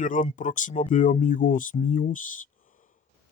pierdan próximamente, amigos míos,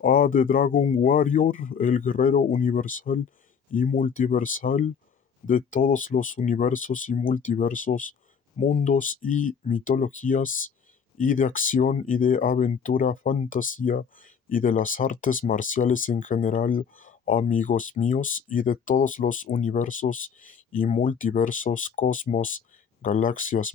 a The Dragon Warrior, el guerrero universal y multiversal de todos los universos y multiversos, mundos y mitologías, y de acción y de aventura, fantasía y de las artes marciales en general, amigos míos, y de todos los universos y multiversos, cosmos, galaxias,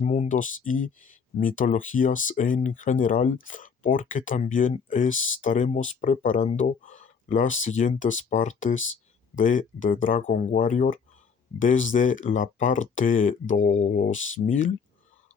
mundos y mitologías en general, porque también estaremos preparando las siguientes partes de The Dragon Warrior desde la parte 2000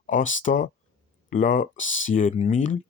hasta la 100.000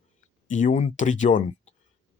y un trillón.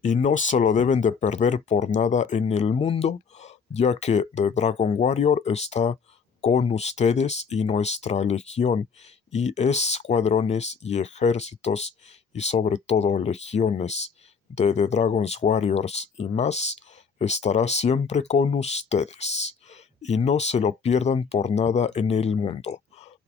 Y no se lo deben de perder por nada en el mundo, ya que The Dragon Warrior está con ustedes y nuestra legión y escuadrones y ejércitos y sobre todo legiones de The Dragon's Warriors y más estará siempre con ustedes. Y no se lo pierdan por nada en el mundo.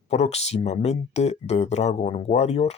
Próximamente The Dragon Warrior,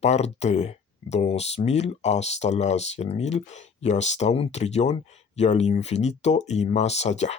parte 2000 hasta las 100.000 y hasta un trillón y al infinito y más allá.